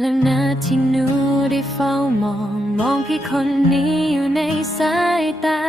และน้าที่หนูได้เฝ้ามอง มองพี่คนนี้อยู่ในสายตา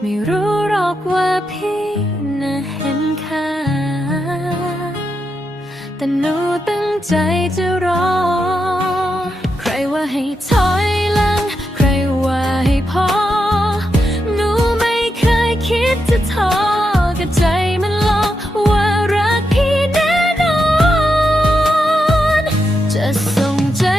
ไม่รู้หรอกว่าพี่น่ะเห็นค่า แต่หนูตั้งใจจะรอ ใครว่าให้ถอย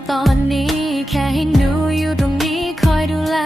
องตอบตอนนี้ แค่ให้หนูอยู่ตรงนี้คอยดูแล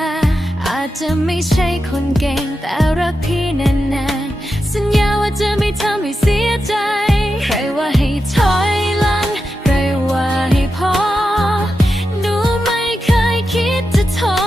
อาจจะไม่ใช่คนเก่ง แต่รักพี่แน่ๆสัญญาว่าจะไม่ทำให้เสียใจ ใครว่าให้ถอยหลัง ใครว่าให้พอ หนูไม่เคยคิดจะท้อ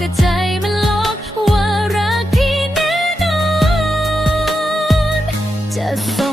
กับใจมันหลอกว่ารักพี่แน่นอน จะส่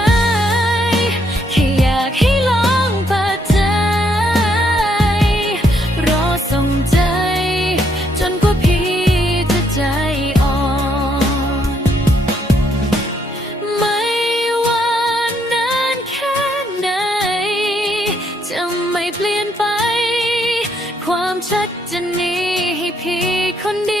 พี่ค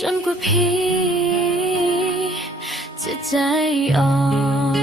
จนกว่าพี่จะใจอ่อน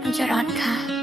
มันจะร้อนค่ะ